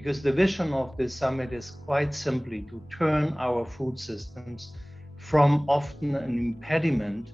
because the vision of this summit is quite simply to turn our food systems from often an impediment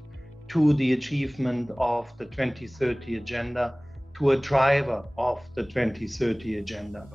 to the achievement of the 2030 agenda to a driver of the 2030 agenda.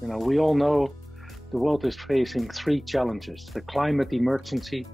You know, we all know the world is facing three challenges the climate emergency,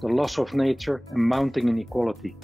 the loss of nature, and mounting inequality.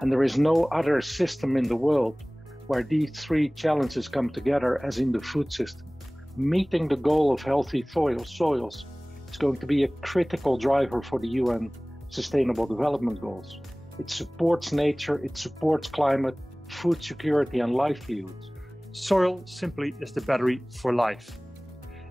And there is no other system in the world where these three challenges come together as in the food system. Meeting the goal of healthy soil, soils is going to be a critical driver for the UN Sustainable Development Goals. It supports nature, it supports climate, food security, and livelihoods. Soil simply is the battery for life.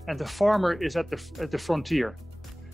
And the farmer is at the, at the frontier.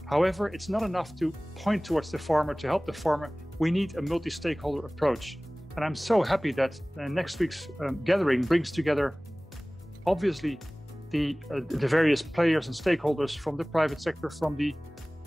However, it's not enough to point towards the farmer to help the farmer. We need a multi stakeholder approach. And I'm so happy that uh, next week's um, gathering brings together, obviously, the, uh, the various players and stakeholders from the private sector, from the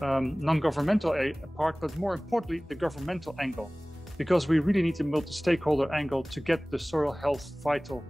um, non-governmental part, but more importantly, the governmental angle, because we really need a multi-stakeholder angle to get the soil health vital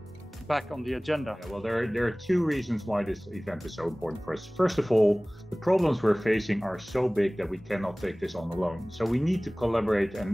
back on the agenda. Yeah, well, there are, there are two reasons why this event is so important for us. First of all, the problems we're facing are so big that we cannot take this on alone. So we need to collaborate, and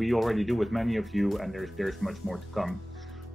we already do with many of you, and there's there's much more to come.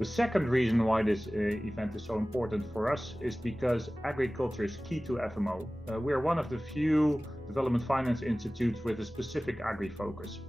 The second reason why this uh, event is so important for us is because agriculture is key to FMO. Uh, we are one of the few development finance institutes with a specific agri focus.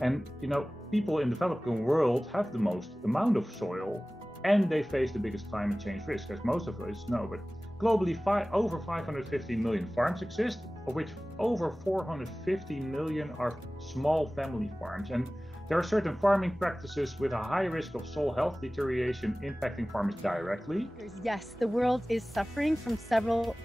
And you know, people in the developing world have the most amount of soil and they face the biggest climate change risk, as most of us know. But globally, five, over 550 million farms exist, of which over 450 million are small family farms. And there are certain farming practices with a high risk of soil health deterioration impacting farmers directly. Yes, the world is suffering from several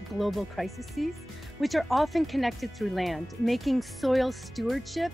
global crises, which are often connected through land, making soil stewardship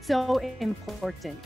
so important.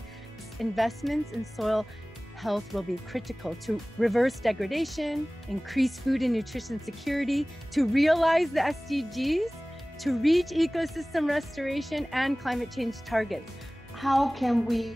Investments in soil health will be critical to reverse degradation, increase food and nutrition security, to realize the SDGs, to reach ecosystem restoration and climate change targets how can we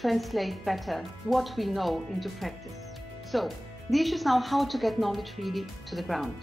translate better what we know into practice? So the issue is now how to get knowledge really to the ground.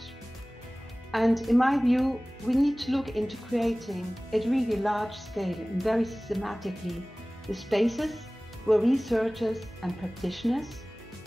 And in my view, we need to look into creating at really large scale and very systematically the spaces where researchers and practitioners,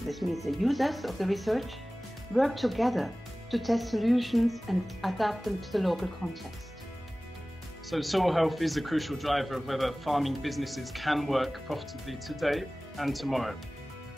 this means the users of the research, work together to test solutions and adapt them to the local context. So soil health is a crucial driver of whether farming businesses can work profitably today and tomorrow.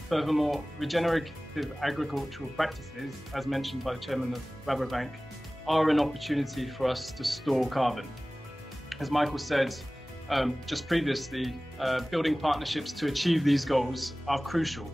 Furthermore, regenerative agricultural practices, as mentioned by the chairman of Rabobank, are an opportunity for us to store carbon. As Michael said um, just previously, uh, building partnerships to achieve these goals are crucial.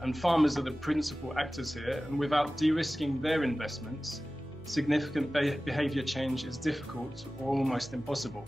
And farmers are the principal actors here, and without de risking their investments, significant behavior change is difficult or almost impossible.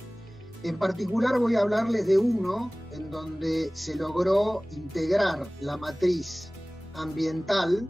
En particular voy a hablarles de uno en donde se logró integrar la matriz ambiental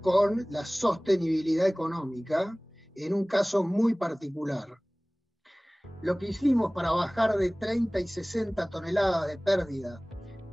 con la sostenibilidad económica en un caso muy particular. Lo que hicimos para bajar de 30 y 60 toneladas de pérdida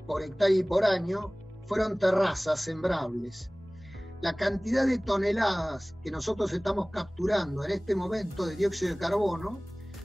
por hectárea y por año fueron terrazas sembrables la cantidad de toneladas que nosotros estamos capturando en este momento de dióxido de carbono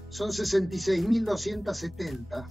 son 66.270.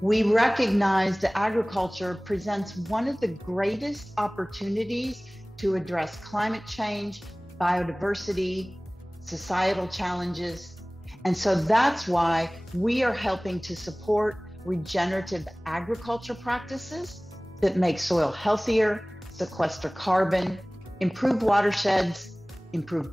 We recognize that agriculture presents one of the greatest opportunities to address climate change, biodiversity, societal challenges. And so that's why we are helping to support regenerative agriculture practices that make soil healthier, sequester carbon, improve watersheds, improve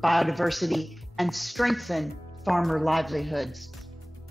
biodiversity, and strengthen farmer livelihoods.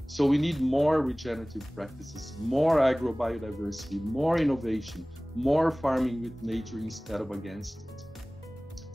So we need more regenerative practices, more agrobiodiversity, more innovation, more farming with nature instead of against it.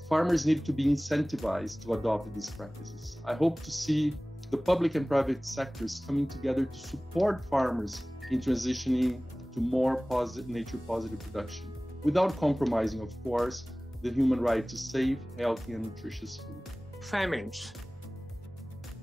Farmers need to be incentivized to adopt these practices. I hope to see the public and private sectors coming together to support farmers in transitioning to more positive, nature positive production without compromising, of course, the human right to safe, healthy, and nutritious food. Famines,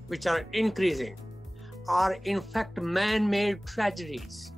which are increasing, are in fact man made tragedies.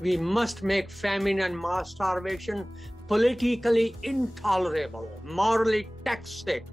We must make famine and mass starvation politically intolerable, morally toxic,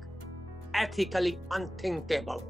ethically unthinkable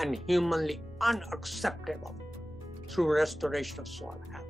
and humanly unacceptable through restoration of soil health.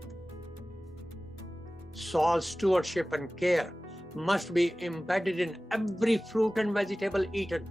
Soil stewardship and care must be embedded in every fruit and vegetable eaten,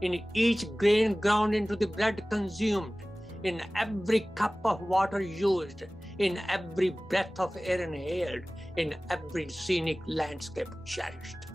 in each grain ground into the bread consumed, in every cup of water used, in every breath of air inhaled, in every scenic landscape cherished.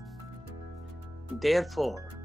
Therefore,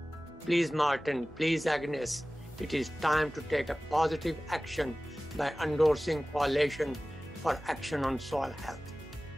please, Martin, please, Agnes, it is time to take a positive action by endorsing Coalition for Action on Soil Health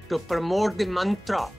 to promote the mantra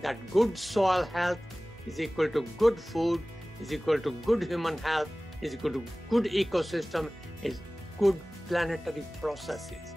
that good soil health is equal to good food, is equal to good human health, is equal to good ecosystem, is good planetary processes.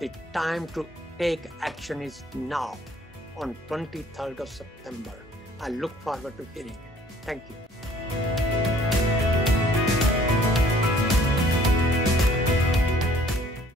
The time to take action is now on 23rd of September. I look forward to hearing it. Thank you.